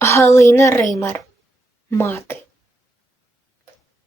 Галина Римар. Маки.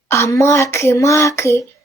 А маки, маки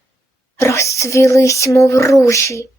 розцвілись, мов ружі.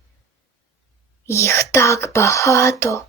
Їх так багато,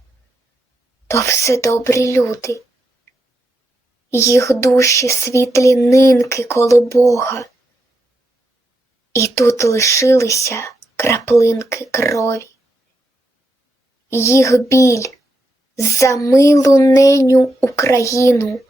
то все добрі люди. Їх душі світлі нинки коло Бога. І тут лишилися краплинки крові. Їх біль за милу неню Україну,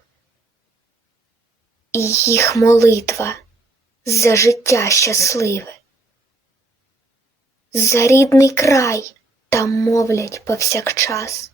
і їх молитва за життя щасливе. За рідний край там мовлять повсякчас.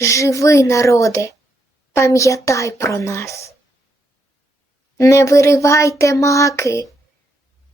Живи, народе, пам'ятай про нас. Не виривайте маки,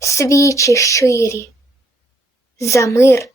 свічі щирі, за мир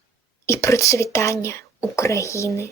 і процвітання України.